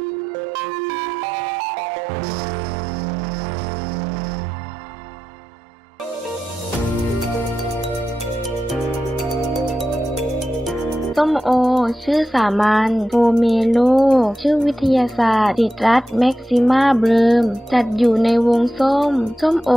you ส้มโอ ชื่อสามัญโพเมโล ชื่อวิทยาศาสตร์ติดรัฐแม็กซิมาเบรมจัดอยู่ในวงส้ม ส้มโอ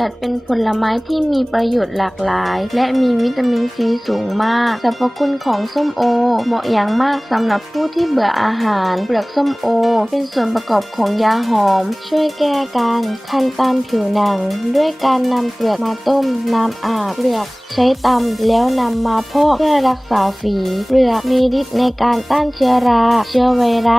จัดเป็นผลไม้ที่มีประโยชน์หลากหลาย และมีวิตามินซีสูงมาก สรรพคุณของส้มโอ เหมาะอย่างมากสำหรับผู้ที่เบื่ออาหาร เปลือกส้มโอ เป็นส่วนประกอบของยาหอม ช่วยแก้การคันตามผิวหนัง ด้วยการนำเปลือกมาต้มน้ำอาบเปลือกใช้ตำแล้วนำมาพอกเพื่อรักษาฝีเปลือกมีฤทธิ์ในการต้านเชื้อรา เชื้อไวรั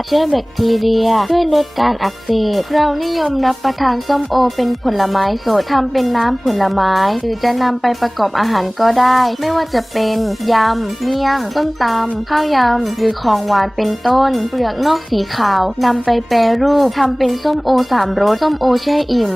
ส เชื้อแบคทีเรีย ช่วยลดการอักเสบ เรานิยมรับประทานส้มโอเป็นผลไม้สดทำเป็นน้ำผลไม้ หรือจะนำไปประกอบอาหารก็ได้ ไม่ว่าจะเป็นยำ เมี่ยงส้มตำข้าวยำ หรือของหวานเป็นต้น เปลือกนอกสีขาวนำไปแปรรูปทำเป็นส้มโอสามรส ส้มโอแช่อิ่ม